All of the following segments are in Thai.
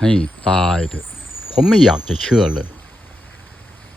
ให้ตายเถอะผมไม่อยากจะเชื่อเลย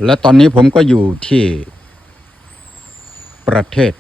และตอนนี้ผมก็อยู่ที่ประเทศ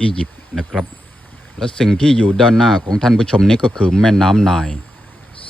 อียิปต์นะครับ และสิ่งที่อยู่ด้านหน้าของท่านผู้ชมนี้ก็คือแม่น้ำไนาย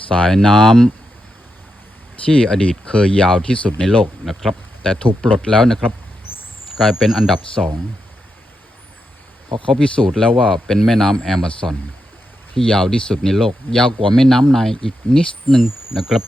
สายน้ำที่อดีตเคยยาวที่สุดในโลกนะครับ แต่ถูกปลดแล้วนะครับ กลายเป็นอันดับสองเพราะเขาพิสูจน์แล้วว่าเป็นแม่น้ำแอมะซอน ที่ยาวที่สุดในโลก ยาวกว่าแม่น้ำไนายอีกนิดหนึ่งนะครับ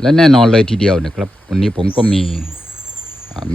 และแน่นอนเลยทีเดียวนะครับ วันนี้ผมก็มี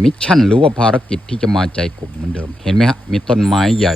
มิชชั่นหรือว่าภารกิจที่จะมาใจกลุ่มเหมือนเดิม เห็นไหมฮะ มีต้นไม้ใหญ่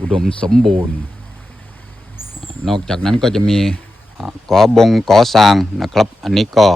อุดมสมบูรณ์ นอกจากนั้นก็จะมีอ่ากอบงกอซางนะครับ อันนี้ก็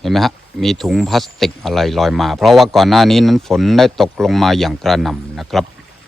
เห็นไหมฮะ มีถุงพลาสติกอะไรลอยมา เพราะว่าก่อนหน้านี้นั้นฝนได้ตกลงมาอย่างกระหน่ำนะครับ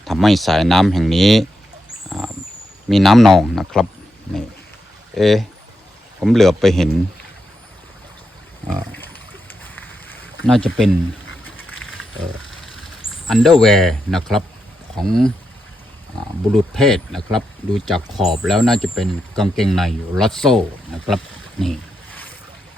ทำให้สายน้ำแห่งนี้ มีน้ำนองนะครับนี่เอ๊ผมเหลือไปเห็น น่าจะเป็นอันเดอร์แวร์นะครับของอบุรุษเพศนะครับ ดูจากขอบแล้วน่าจะเป็นกางเกงในรัสโซนะครับนี่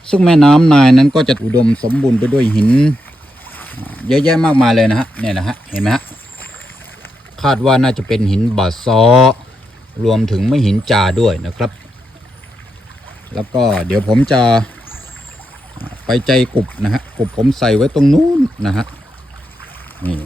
ซึ่งแม่น้ำนายนั้นก็จะอุดมสมบูรณ์ไปด้วยหิน เยอะแยะมากมายเลยนะฮะเนี่ยนะฮะเห็นไหมฮะคาดว่าน่าจะเป็นหินบาซอ รวมถึงไม่หินจาด้วยนะครับ แล้วก็เดี๋ยวผมจะไปใจกรุบนะฮะกรุบผมใส่ไว้ตรงนู้นนะฮะนี่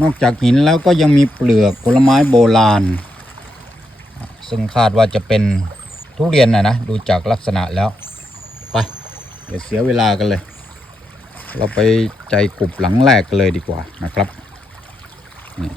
นอกจากหินแล้วก็ยังมีเปลือกผลไม้โบราณ ซึ่งคาดว่าจะเป็นทุเรียนนะนะดูจากลักษณะแล้ว ไป เดี๋ยวเสียเวลากันเลย เราไปใจกรุบหลังแรกกันเลยดีกว่านะครับนี่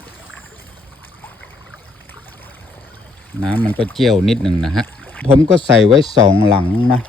น้ำมันก็เจียวนิดหนึ่งนะฮะ ผมก็ใส่ไว้สองหลังนะ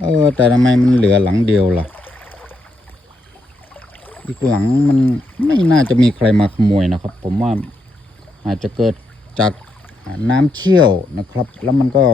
เออ แต่ทำไมมันเหลือหลังเดียวล่ะ อีกหลังมันไม่น่าจะมีใครมาขโมยนะครับ ผมว่าอาจจะเกิดจากน้ำเชี่ยวนะครับ แล้วมันก็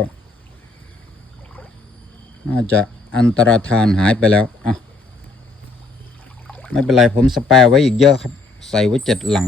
น่าจะอันตรธานหายไปแล้วอะไม่เป็นไรผมสแปร์ไว้อีกเยอะครับ ใส่ไว้เจ็ดหลัง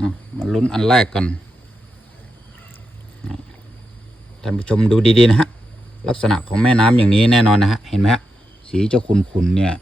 อะมาลุ้นอันแรกกัน ท่านผู้ชมดูดีๆนะฮะลักษณะของแม่น้ำอย่างนี้แน่นอนนะฮะเห็นไหมฮะสีจะขุนๆเนี่ย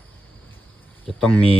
จะต้องมี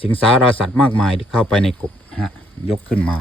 สิงสาราสัตว์มากมายที่เข้าไปในกบฮะยกขึ้นมา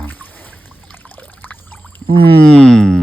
อืม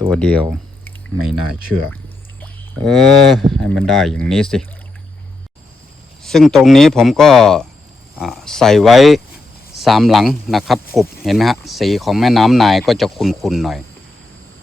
ตัวเดียวไม่น่าเชื่อ เออ ให้มันได้อย่างนี้สิ ซึ่งตรงนี้ผมก็ใส่ไว้ สามหลังนะครับกบเห็นไหมฮะสีของแม่น้ำนายก็จะขุ่นๆหน่อย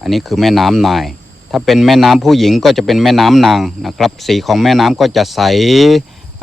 อันนี้คือแม่น้ำนาย ถ้าเป็นแม่น้ำผู้หญิงก็จะเป็นแม่น้ำนางนะครับ สีของแม่น้ำก็จะใส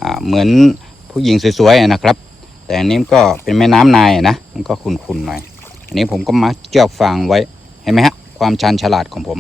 อ่าเหมือนผู้หญิงสวยๆนะครับ แต่อันนี้ก็เป็นแม่น้ำนายนะมันก็ขุ่นๆหน่อย อันนี้ผมก็มาเจือกฟางไว้เห็นไหมฮะความชันฉลาดของผม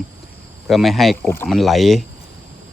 เพื่อไม่ให้กบมันไหล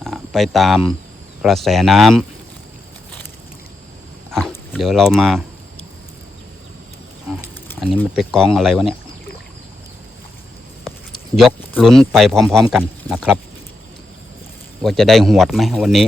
อ่าไปตามกระแสน้ำอะเดี๋ยวเรามา อันนี้มันไปกองอะไรวะเนี่ย ยกลุ้นไปพร้อม ๆกันนะครับ ว่าจะได้หวดไหมวันนี้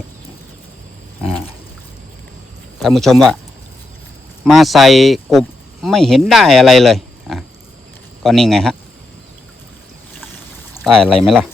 ท่านผู้ชมว่า มาใส่กบไม่เห็นได้อะไรเลยก็นี่ไงฮะ ได้อะไรไหมล่ะ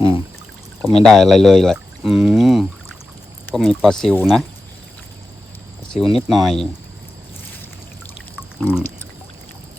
อืม ก็ไม่ได้อะไรเลยเลย อืม ก็มีปลาซิวนะ ปลาซิวนิดหน่อย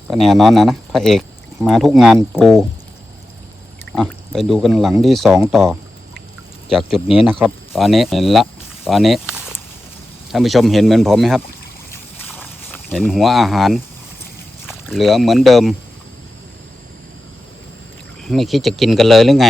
ก็แน่นอนนะนะพระเอกมาทุกงานปูอะไปดูกันหลังที่สองต่อ จากจุดนี้นะครับ ตอนนี้เห็นละ ตอนนี้ท่านผู้ชมเห็นเหมือนผมไหมครับ เห็นหัวอาหาร เหลือเหมือนเดิม ไม่คิดจะกินกันเลยหรือไง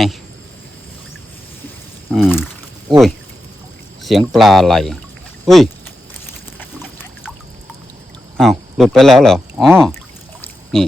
อืม อุ้ย เสียงปลาไหลอุ้ย อ้าว หลุดไปแล้วเหรอ อ๋อ นี่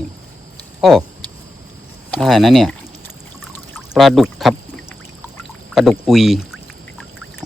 โอ้ ได้นะเนี่ย ปลาดุกครับ ปลาดุกอุย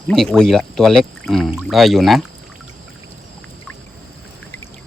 ไม่อุยละ ตัวเล็ก อืม ได้อยู่นะ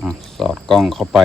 อะสอดกล้องเข้าไป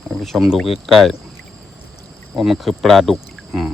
ให้ผู้ชมดูใกล้ๆ ว่ามันคือปลาดุก อืม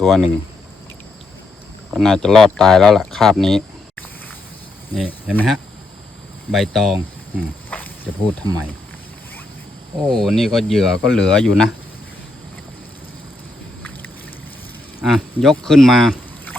ตัวหนึ่ง ก็น่าจะรอดตายแล้วล่ะ คาบนี้ นี่ เห็นไหมฮะ ใบตอง อืม จะพูดทำไม โอ้ นี่ก็เหยื่อก็เหลืออยู่นะ อะ ยกขึ้นมา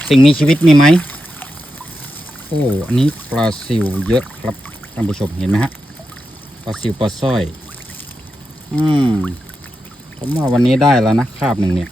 สิ่งมีชีวิตมีไหม โอ้ อันนี้ปลาซิวเยอะครับท่านผู้ชมเห็นไหมฮะ ปลาซิวปลาสร้อย อืม ผมว่าวันนี้ได้แล้วนะคาบหนึ่งเนี่ย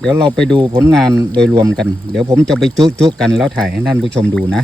เดี๋ยวเราไปดูผลงานโดยรวมกัน เดี๋ยวผมจะไปจุจุกันแล้วถ่ายให้ท่านผู้ชมดูนะ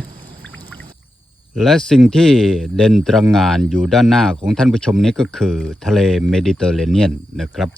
และสิ่งที่เด่นตระงานอยู่ด้านหน้าของท่านผู้ชมนี้ก็คือทะเลเมดิเตอร์เรเนียนนะครับ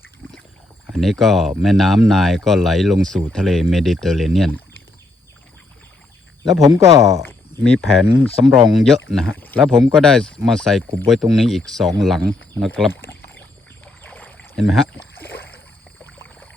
อันนี้ก็แม่น้ำนายก็ไหลลงสู่ทะเลเมดิเตอร์เรเนียน แล้วผมก็มีแผนสำรองเยอะนะฮะ แล้วผมก็ได้มาใส่กลุ่มไว้ตรงนี้อีกสองหลังนะครับ เห็นไหมฮะ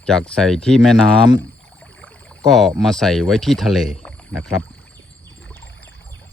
จากใส่ที่แม่น้ำก็มาใส่ไว้ที่ทะเลนะครับ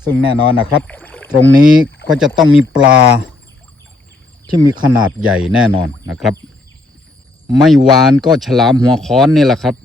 ซึ่งแน่นอนนะครับ ตรงนี้ก็จะต้องมีปลาที่มีขนาดใหญ่แน่นอนนะครับ ไม่วานก็ฉลามหัวค้อนนี่แหละครับ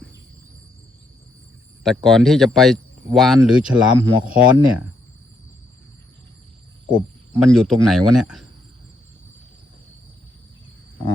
แต่ก่อนที่จะไปวานหรือฉลามหัวค้อนเนี่ย กบมันอยู่ตรงไหนวะเนี่ยอ๋อ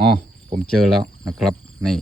อ๋อผมเจอแล้วนะครับ นี่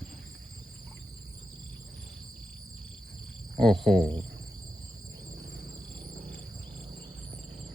โอ้โห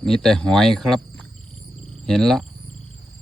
มีแต่หอยครับ เห็นละ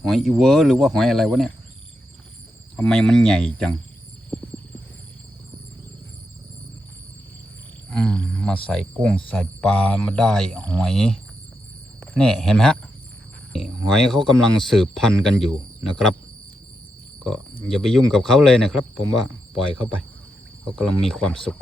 หอยอีเวอร์หรือว่าหอยอะไรวะเนี่ยทำไมมันใหญ่จัง อืม มาใส่กุ้งใส่ปลามาได้หอย นี่เห็นไหมฮะนี่หอยเขากำลังสืบพันธุ์กันอยู่นะครับ ก็อย่าไปยุ่งกับเขาเลยนะครับ ผมว่าปล่อยเขาไป เขากำลังมีความสุข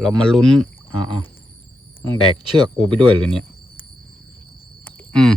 เรามาลุ้นอ่าต้องแดกเชือกกูไปด้วยเลยเนี่ย อืม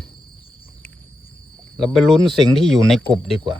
เราไปลุ้นสิ่งที่อยู่ในกบดีกว่า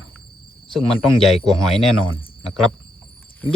ซึ่งมันต้องใหญ่กว่าหอยแน่นอนนะครับ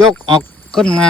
ยกออกขึ้นมา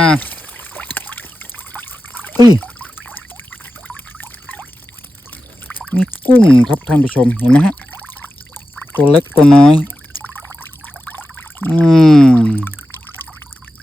เฮ้ย มีกุ้งครับท่านผู้ชมเห็นไหมฮะ ตัวเล็กตัวน้อย อืม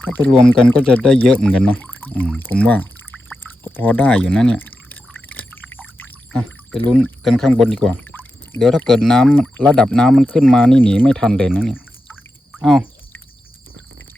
ถ้าไปรวมกันก็จะได้เยอะเหมือนกันเนาะ อืมผมว่า ก็พอได้อยู่นะเนี่ยอะไปลุ้นกันข้างบนดีกว่า เดี๋ยวถ้าเกิดน้ำระดับน้ำมันขึ้นมานี่หนีไม่ทันเลยนะเนี่ยเอ้า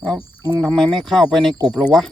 เอามึงทำไมไม่เข้าไปในกลุ่มล้วะ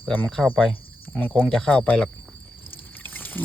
เผื่อมันเข้าไป มันคงจะเข้าไปหรอก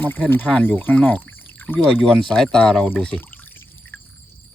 มาเพ่นพ่านอยู่ข้างนอก ยั่วยวนสายตาเราดูสิ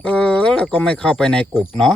เออ แล้วก็ไม่เข้าไปในกลุ่มเนาะ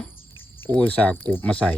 กูสากลุ่มมาใส่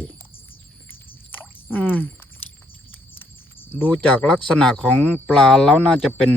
ดูจากลักษณะของปลาแล้วน่าจะเป็น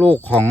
ลูกของ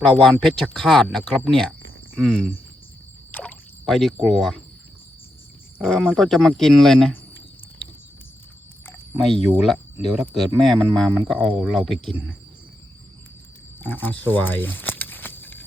ปลาวานเพชรคาตนะครับเนี่ย อืม ไปดีกลัว เออ มันก็จะมากินเลยนะ ไม่อยู่ละ เดี๋ยวถ้าเกิดแม่มันมา มันก็เอาเราไปกินเอาเอาสวย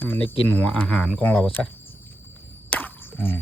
มันได้กินหัวอาหารของเราซะ อืม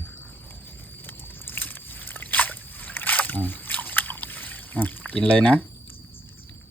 อ่าอะ กินเลยนะ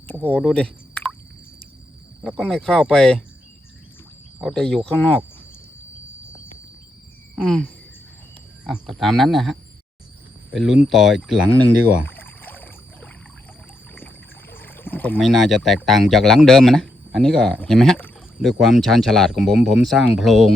โอ้โห ดูดิ แล้วก็ไม่เข้าไป เอาแต่อยู่ข้างนอก อืมอะก็ตามนั้นนะฮะ ไปลุ้นต่ออีกหลังหนึ่งดีกว่า ก็ไม่น่าจะแตกต่างจากหลังเดิมนะ อันนี้ก็เห็นไหมฮะ ด้วยความชาญฉลาดของผม ผมสร้างโพรง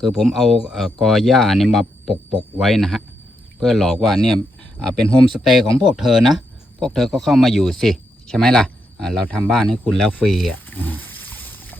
คือผมเอาเอกอหญ้านี่มาปกปกไว้นะฮะ เพื่อหลอกว่าเนี่ยเป็นโฮมสเตย์ของพวกเธอนะ พวกเธอก็เข้ามาอยู่สิ ใช่ไหมล่ะเราทำบ้านให้คุณแล้วฟรีอะ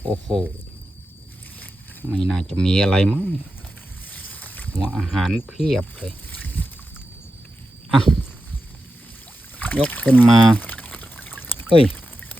โอ้โห ไม่น่าจะมีอะไรมั้งหัวอาหารเพียบเลยอะยกขึ้นมาเฮ้ย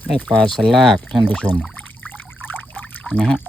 ได้ปลาสลากท่านผู้ชมเห็นไหมฮะ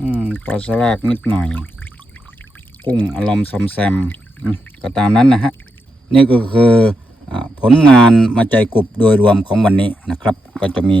อืมปลาสลากนิดหน่อย กุ้งอารมซอมแซมก็ตามนั้นนะฮะ นี่ก็คืออผลงานมาใจกรุบโดยรวมของวันนี้นะครับ ก็จะมี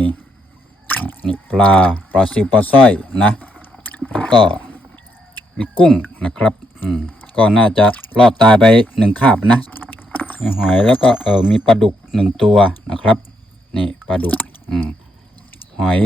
นี่ปลาปลาซิวปลาสร้อยนะแล้วก็มีกุ้งนะครับอืมก็น่าจะรอดตายไปหนึ่งคาบนะมีหอยแล้วก็เออมีปลาดุกหนึ่งตัวนะครับ นี่ปลาดุกอืมหอย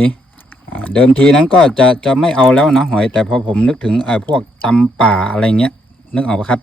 เดิมทีนั้นก็จะจะไม่เอาแล้วนะหอย แต่พอผมนึกถึงไอ้พวกตำป่าอะไรเงี้ยนึกออกปะครับ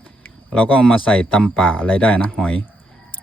เราก็เอามาใส่ตำป่าอะไรได้นะหอย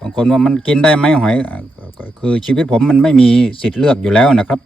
บางคนว่ามันกินได้ไหมหอย คือชีวิตผมมันไม่มีสิทธิ์เลือกอยู่แล้วนะครับ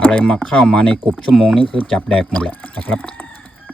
อะไรมาเข้ามาในกรุบชั่วโมงนี้คือจับแดกหมดแหละนะครับ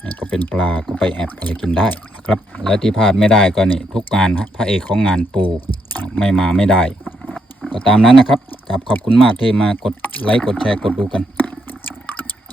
นี่ก็เป็นปลาก็ไปแอบอะไรกินได้นะครับ และที่พลาดไม่ได้ก็นี่ทุกงานพระเอกของงานปูไม่มาไม่ได้ ก็ตามนั้นนะครับกับขอบคุณมากที่มากดไลค์กดแชร์กดดูกัน